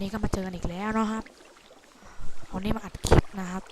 นี้ก็มาเจอกันอีกแล้วนะครับ วันนี้มาอัดคลิปนะครับ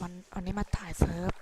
วันวันนี้มาถ่ายเซิร์ฟ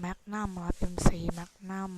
แมกนัมครับ MC แมกนัม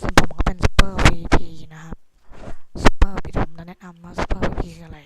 ส่วนผมก็เป็นซูเปอร์ VP นะครับซูเปอร์พี่ผมแนะนำว่าซูเปอร์ VP คืออะไร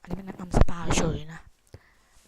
อันนี้เป็นแนะนำสตาร์เฉยนะ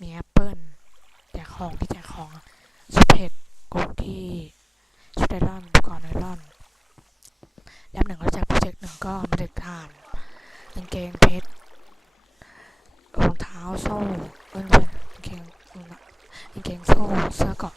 มีแอปเปิลแจกของที่แจกของชุเพชรกุกกี้ชุดไอรอนอุปกรณ์ไอรอนแอปหนึ่งก็ กโปรเจกต์หนึ่งก็มาเด็ดทานกางเกงเพชรรองเท้าโซ่เพื่อนๆกางเกงกางเกงโซ่เสื้อเกาะ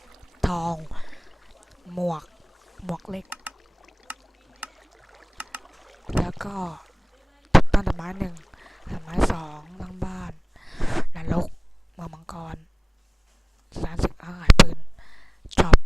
ทอง หมวก หมวกเล็ก แล้วก็ต้นดอกไม้หนึ่งดอกไม้สองทั้งบ้านนรกเมืองมังกรสารสึกอาหารปืนช็อป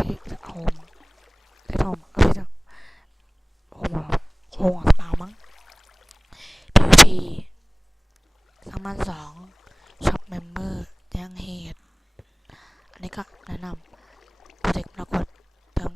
ที่โฮมที่โฮมเอ้ยที่โฮม โฮมของเปล่ามั้ง PVP สามพันสองช็อปเมมเบอร์แจ้งเหตุ อันนี้ก็แนะนำโปรเจกต์ปรากฏเติม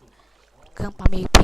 50เครื่องปั๊ม EP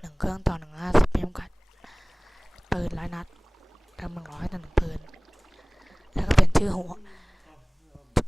หนึ่งเครื่องต่อหนึ่งห้าสิบเมมกัดปืนร้อยนัดเติมหนึ่งร้อยต่อหนึ่งปืน แล้วก็เปลี่ยนชื่อหัว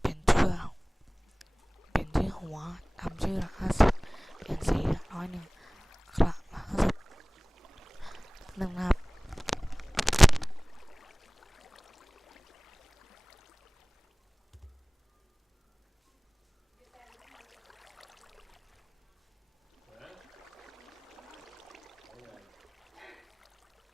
เปลี่ยนชื่อเปลี่ยนชื่อหัวทำชื่อห้าสิบเปลี่ยนสีร้อยหนึ่งครับห้าสิบหนึ่งนะครับ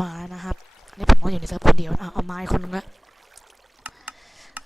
มานะครับ นี่ผมก็อยู่ในเซิร์ฟคนเดียวอะเอาไม้คนนึงละ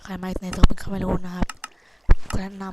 ใครมาในเซิร์ฟเป็นเขาไม่รู้นะครับก็แนะน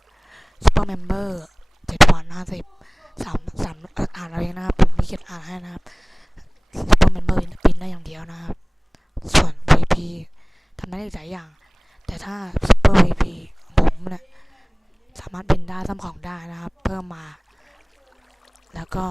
ำซูเปอร์เมมเบอร์เจ็ดวันห้าสิบสามสามอ่านเอาเองนะครับ ผมม่เขียนอ่านให้นะครับซูเปอร์เมมเบอร์ปินได้อย่างเดียวนะครับ ส่วน VP ทำได้หลายอย่าง แต่ถ้าซูเปอร์ VP ผมเนี่ยสามารถบินได้ทำของได้นะครับ เพิ่มมา แล้วก็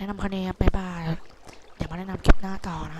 แนะนำคะแนนบ๊ายบายเดี๋ยวมาแนะนำคลิปหน้าต่อนะ